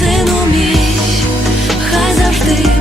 Сину мій, хай завжди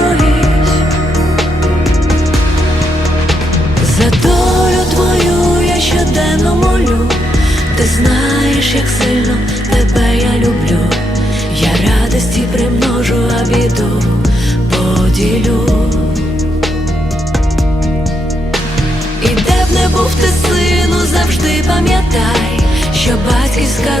що батьківська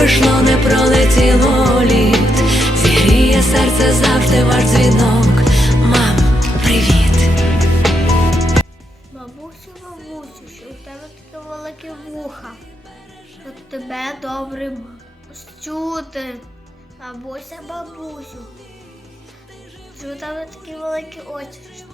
пройшло, не пролетіло літ, зігріє серце завжди ваш дзвінок. Мам, привіт. Бабусю, бабусю, що у тебе таке велике вуха, що тебе добре чути. Бабуся, бабусю, що у тебе такі великі очі, що,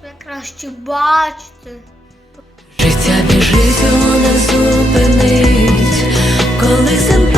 тебе краще бачити. Життя біжить, не зупинить, коли син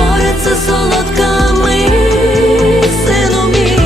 мить. Сину мій,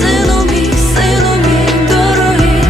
сину мій, сину мій дорогий.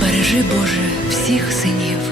Бережи, Боже, всіх синів.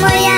voy a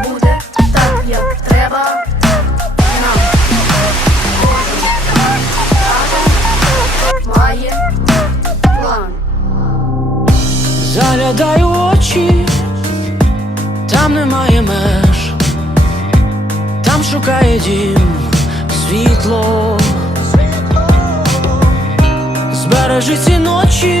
Збережи ці ночі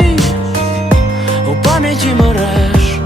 у пам'яті мереж,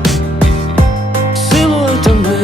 силуетами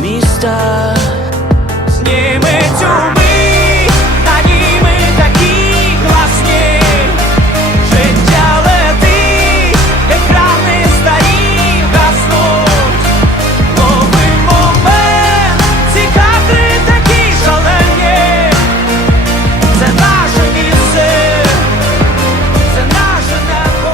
міста.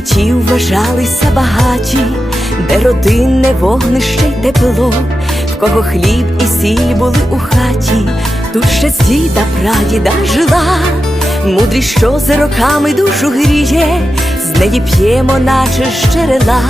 Ті вважалися багаті, де родинне вогнище й тепло, в кого хліб і сіль були у хаті, тут ще з діда прадіда жила, мудрість, що за роками душу гріє, з неї п'ємо, наче з джерела,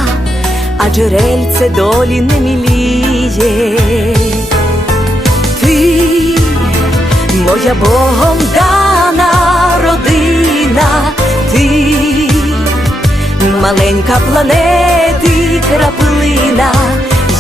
а джерельце долі не міліє. Ти моя Богом маленька планети, краплина,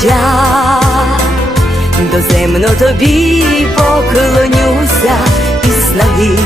я доземно тобі поклонюся і снаги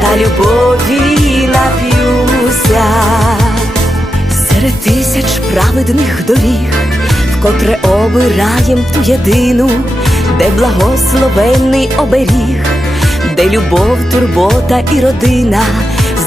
та любові нап'юся. Серед тисяч праведних доріг, вкотре обираєм ту єдину, де благословенний оберіг, де любов, турбота і родина,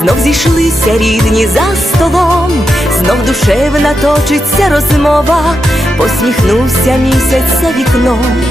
знов зійшлися рідні за столом, знов душевна точиться розмова, посміхнувся місяць за вікном,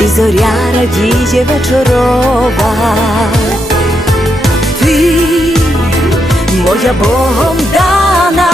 і зоря радіє вечорова. Ти моя Богом дана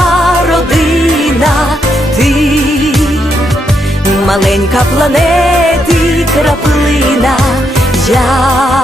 родина, ти маленька планети, краплина, я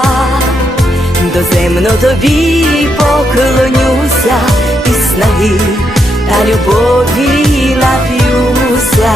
доземно тобі поклонюся і снаги та любові нап'юся.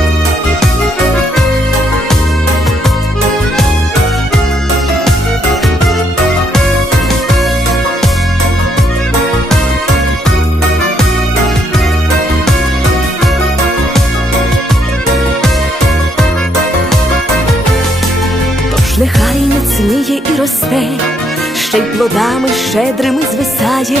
Щедрими звисає,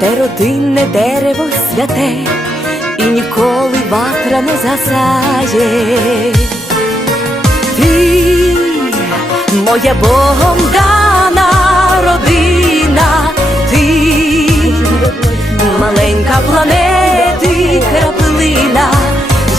те родинне дерево святе, і ніколи ватра не згасає. Ти моя Богом дана родина, ти маленька планети, краплина,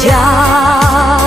я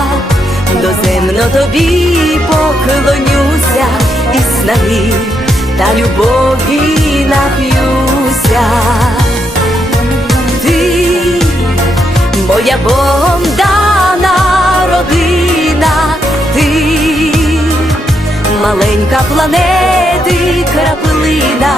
доземно тобі поклонюся і снаги та любові нап'юся. Ти моя Богом дана родина, ти маленька планети, краплина,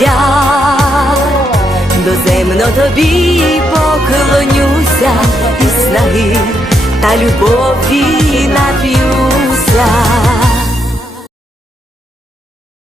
я доземно тобі поклонюся і снаги та любові нап'юся.